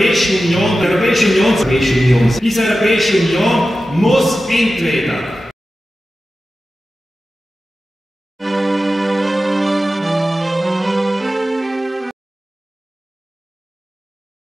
Europäischen Union, die Europäische Union, Europäische Union, diese Europäische Union muss entweder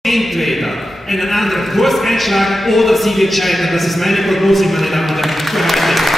entweder einen anderen Kurs einschlagen oder sie wird scheitern. Das ist meine Prognose, meine Damen und Herren, für heute.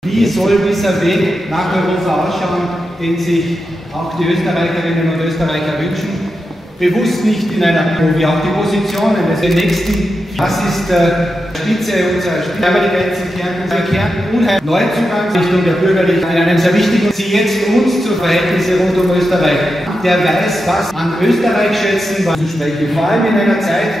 Wie soll dieser Weg nach Europa ausschauen, den sich auch die Österreicherinnen und Österreicher wünschen? Bewusst nicht in einer, wir auch die Positionen des nächsten, das ist der Spitze unserer Spitze, aber die Grenzen Kärnten, der Kärnten unheimlich Neuzugang Richtung der Bürgerlichen, in einem sehr wichtigen, sie jetzt uns zu Verhältnisse rund um Österreich, der weiß, was an Österreich schätzen, was zu sprechen. Vor allem in einer Zeit,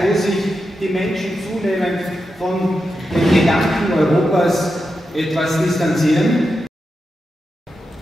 wo sich die Menschen zunehmend von den Gedanken Europas etwas distanzieren.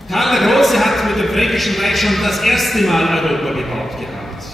Karl Fränkischen Reich schon das erste Mal Europa gebaut gehabt.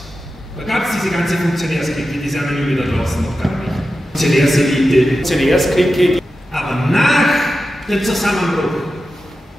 Da gab es diese ganze Funktionärsklicke, diese Anonyme da draußen noch gar nicht. Funktionärselite, Funktionärsklicke. Aber nach dem Zusammenbruch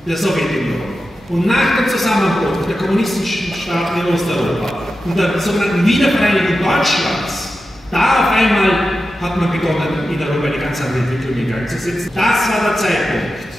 der Sowjetunion und nach dem Zusammenbruch der kommunistischen Staaten in Osteuropa und der sogenannten Wiedervereinigung Deutschlands, da auf einmal hat man begonnen, in Europa eine ganz andere Entwicklung in Gang zu setzen. Das war der Zeitpunkt,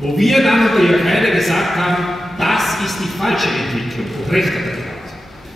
wo wir dann unter Jörg Haider gesagt haben, das ist die falsche Entwicklung. Und recht hat er gehabt.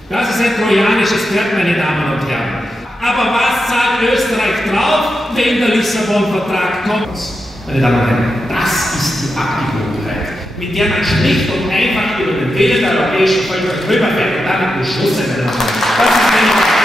Das ist ein trojanisches Pferd, meine Damen und Herren. Aber was zahlt Österreich drauf, wenn der Lissabon-Vertrag kommt? Meine Damen und Herren, das ist die Abgewohnheit, mit der man schlicht und einfach über den Willen der europäischen Völker drüber fährt und damit und Herren. Das ist der Union.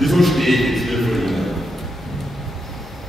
Wieso stehe ich jetzt hier vor?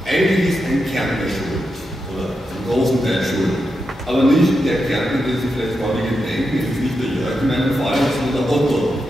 Eigentlich ist ein Kern der Schuld, oder zum großen Teil Schuld. Aber nicht der Kern, den Sie vielleicht vorwiegend denken, es ist nicht der Jörg in meinem Fall, sondern der Otto.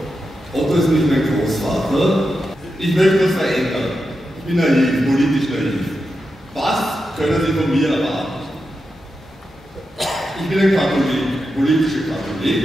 Otto ist nicht mein Großvater. Ich möchte was verändern. Ich bin naiv, politisch naiv. Was können Sie von mir erwarten? Ich bin ein Katholik, politischer Katholik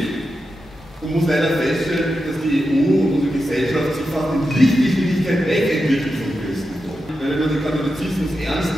und muss leider feststellen, dass die EU und unsere Gesellschaft sich fast in Lichtgeschwindigkeit wegentwickelt vom Christentum. Wenn man den Katholizismus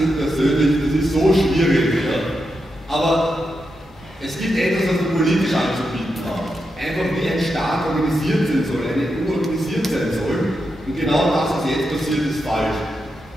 nimmt persönlich, das ist so schwierig. Ja. Aber es gibt etwas, was wir politisch anzubieten haben. Einfach wie ein Staat organisiert sein soll, eine EU organisiert sein soll. Und genau das, was jetzt passiert, ist falsch.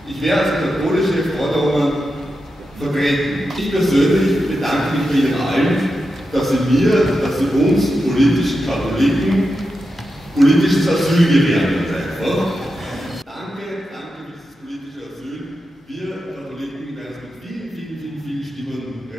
Ich werde also katholische Forderungen vertreten. Ich persönlich bedanke mich bei Ihnen allen, dass Sie mir, dass Sie uns politischen Katholiken politisches Asyl gewähren. Einfach.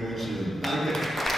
Muito obrigado.